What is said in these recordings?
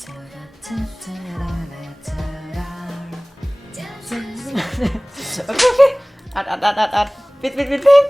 โอเคโอเคอัดอัดอัดอัดอัดปิดปิดปิดปิด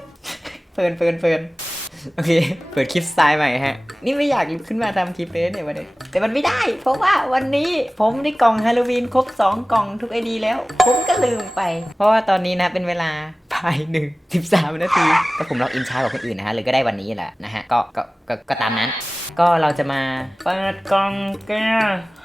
เฟินเฟินเฟินโอเค เปิดคลิปสไตล์ใหม่ฮะ นี่ไม่อยากลุกขึ้นมาทำคลิปเลยเนี่ยวันนี้ แต่มันไม่ได้ เพราะว่าวันนี้ผมได้กล่องฮาโลวีนครบ 2 กล่องทุกไอดีแล้ว ผมก็ลืมไป เพราะว่าตอนนี้นะเป็นเวลาายหนึ่งสิบสามนาทีก็ผมล็อกอินช้ากว่าคนอื่นนะฮะเลยก็ได้วันนี้แหละนะฮะก็ก็ก็ก็ตามนั้น ก็เราจะมาเปิดกล่องแก้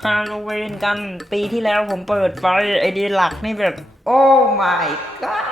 ฮาโลวีนกันปีที่แล้วผมเปิดไปไอดีหลักนี่แบบ โอ้ my god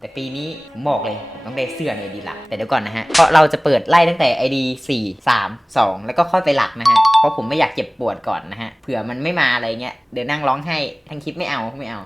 แต่ปีนี้ผมบอกเลยต้องได้เสื้อในไอดีหลัก แต่เดี๋ยวก่อนนะฮะ เพราะเราจะเปิดไล่ตั้งแต่ ID 4 3 2แล้วก็ค่อยไปหลักนะฮะ เพราะผมไม่อยากเจ็บปวดก่อนนะฮะ เผื่อมันไม่มาอะไรเงี้ย เดี๋ยวนั่งร้องให้ทั้งคลิปไม่เอาไม่เอา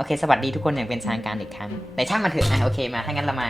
โอเค สวัสดีทุกคนอย่างเป็นทางการอีกครั้งแต่ช่างมันเถอะอะโอเคมาถ้างั้นเรามา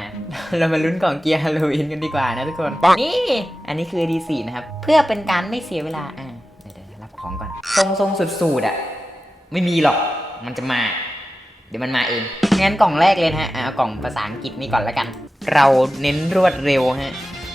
เรามาลุ้นกล่องเกียร์ฮาโลวีนกันดีกว่านะทุกคนนี่อันนี้คือ ID 4 นะครับเพื่อเป็นการไม่เสียเวลาอ่าเดี๋ยวเดี๋ยวรับของก่อนทรงทรงสุดสูดอะไม่มีหรอกมันจะมา เดี๋ยวมันมาเองงั้นกล่องแรกเลยนะฮะอะเอากล่องภาษาอังกฤษนี่ก่อนละกัน เราเน้นรวดเร็วฮะ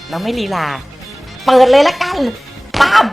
เราไม่ลีลา เปิดเลยละกันป้าม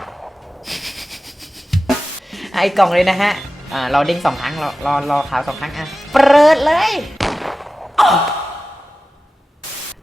ไอ้กล่องเลยนะฮะ อ่าเราเด้งสองครั้งรอรอรอขาวสองครั้งอะเปิดเลย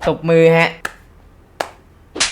ตบมือฮะ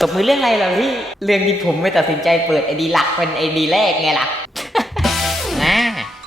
ตบมือเรื่องอะไรเหรอพี่เรื่องที่ผมไม่ตัดสินใจเปิดไอดีหลักเป็นไอดีแรกไงล่ะอ่า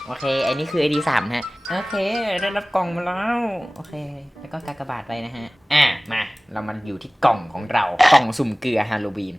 โอเคไอ้นี่คือ ID สามนะฮะโอเค ได้รับกล่องมาแล้วโอเค แล้วก็กากบาทไปนะฮะอ่ามาเรามาอยู่ที่กล่องของเรากล่องสุ่มเกลือฮาโลวีน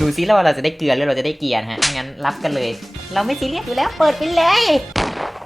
ดูซิแล้วว่าเราจะได้เกลือหรือเราจะได้เกียร์ฮะงั้นรับกันเลย เราไม่ซีเรียสอยู่แล้วเปิดไปเลย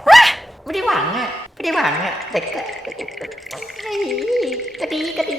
ว้าไม่ได้หวังอะไม่ได้หวังอะแต่ก็เฮ้ยก็ดีก็ดี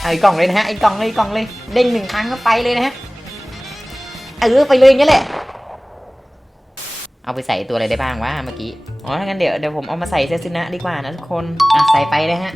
เอาไอ้กล่องเลยนะฮะไอ้กล่องเลยกล่องเลยเด้งหนึ่งครั้งก็ไปเลยนะฮะเออไปเลยอย่างเงี้ยแหละ เอาไปใส่ตัวอะไรได้บ้างวะเมื่อกี้อ๋อถ้างั้นเดี๋ยวเดี๋ยวผมเอามาใส่เซซึนะดีกว่านะทุกคนอะใส่ไปเลยฮะ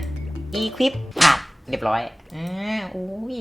equip ผัดเรียบร้อยอ่าอุ้ย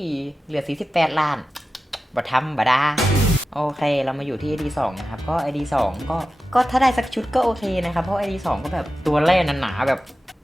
เหลือ48ล้าน บัทำบัดาโอเค เรามาอยู่ที่ ID 2นะครับ ก็ ID 2ก็ก็ถ้าได้สักชุดก็โอเคนะครับ เพราะ ID 2ก็แบบตัวแร่หนาๆแบบ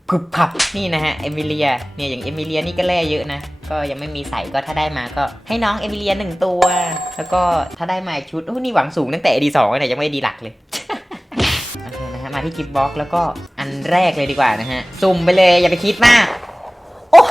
ผึบพับนี่นะฮะเอมิเลียเนี่ยอย่างเอมิเลียนี่ก็แร่เยอะนะ ก็ยังไม่มีใส่ก็ถ้าได้มาก็ให้น้องเอมิเลียหนึ่งตัว แล้วก็ถ้าได้มาอีกชุดโอ้นี่หวังสูงตั้งแต่ ID 2เลยเนี่ยยังไม่ ID หลักเลยโอเคนะฮะมาที่กิฟต์บ็อกแล้วก็อันแรกเลยดีกว่านะฮะสุ่มไปเลยอย่าไปคิดมากโอ้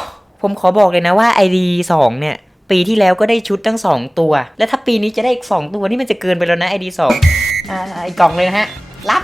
ผมขอบอกเลยนะว่า ID 2เนี่ย ปีที่แล้วก็ได้ชุดทั้ง 2 ตัว แล้วถ้าปีนี้จะได้อีก 2 ตัวนี่มันจะเกินไปแล้วนะ ID 2อ่าไอ้กล่องเลยนะฮะ รับ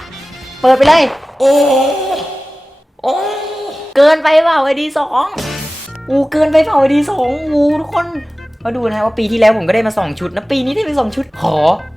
เปิดไปเลย โอ้โอ้เกินไปเปล่า ID 2อูเกินไปเปล่า ID 2อูทุกคนมาดูนะฮะว่าปีที่แล้วผมก็ได้มา 2 ชุดนะปีนี้ได้ไป2ชุด ขอ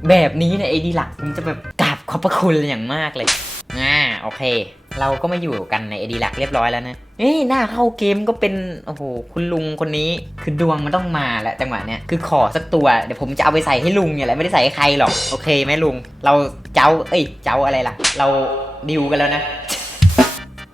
แบบนี้เนี่ย ID หลักผมจะแบบกราบขอบพระคุณอย่างมากเลยอ่าโอเค เราก็มาอยู่กันใน ID หลักเรียบร้อยแล้วนะเฮ้ยหน้าเข้าเกมก็เป็น โอ้โห คุณลุงคนนี้ คือดวงมันต้องมาแหละจังหวะเนี้ย คือขอสักตัว เดี๋ยวผมจะเอาไปใส่ให้ลุงเนี่ยแหละ ไม่ได้ใส่ให้ใครหรอก โอเคไหมลุง เราเจ้า เอ้ย เจ้าอะไรล่ะ เราดิวกันแล้วนะ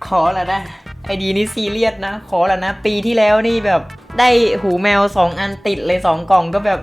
ขอแล้วนะ ไอดีนี่ซีเรียสนะ ขอแล้วนะ ปีที่แล้วนี่แบบ ได้หูแมวสองอันติดเลยสองกล่องก็แบบ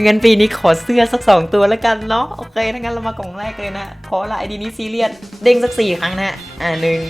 ถ้างั้นปีนี้ขอเสื้อสักสองตัวแล้วกันเนาะโอเคถ้างั้นเรามากล่องแรกเลยนะขอละไอดีนี้ซีเรียสเด้งสักสี่ครั้งนะอ่าหนึ่ง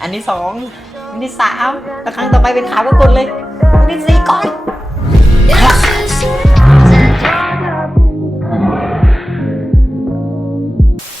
อันที่สองอันที่สามแล้วครั้งต่อไปเป็นขาวก็กดเลยอันที่สี่ก่อน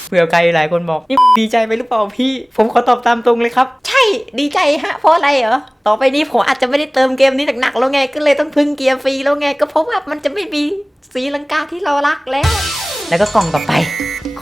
เผื่อใครหลายคนบอกนี่ดีใจไปหรือเปล่าพี่ ผมขอตอบตามตรงเลยครับ ใช่ดีใจฮะเพราะอะไรเหรอต่อไปนี้ผมอาจจะไม่ได้เติมเกมนี้หนักๆแล้วไงก็เลยต้องพึ่งเกียร์ฟรีแล้วไงก็เพราะว่ามันจะไม่มี สีลังกาที่เรารักแล้ว แล้วก็กล่องต่อไป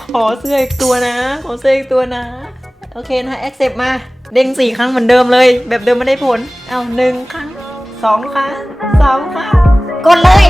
ขอเสื้ออีกตัวนะ ขอเสื้ออีกตัวนะ โอเคนะ accept มา เด้งสี่ครั้งเหมือนเดิมเลย แบบเดิมไม่ได้ผล เอาหนึ่งครั้งสองครั้งสามครั้งกดเลย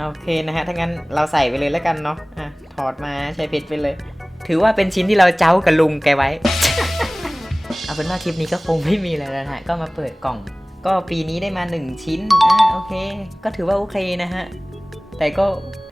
โอเคนะฮะ ถ้างั้นเราใส่ไปเลยแล้วกันเนาะ อะ ถอดมาใช้เพชรไปเลย ถือว่าเป็นชิ้นที่เราเจ้ากับลุงแกไว้ เอาเป็นว่าคลิปนี้ก็คงไม่มีอะไรแล้วนะฮะ ก็มาเปิดกล่อง ก็ปีนี้ได้มา 1 ชิ้นอ่าโอเค ก็ถือว่าโอเคนะฮะ แต่ก็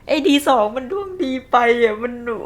ไอ้ดีสองมันดวงดีไปอะมันหนู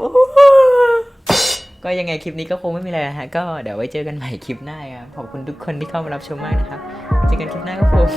ก็ยังไงคลิปนี้ก็คงไม่มีอะไรนะฮะ ก็เดี๋ยวไว้เจอกันใหม่คลิปหน้าครับ ขอบคุณทุกคนที่เข้ามารับชมมากนะครับ เจอกันคลิปหน้าครับผม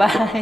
บาย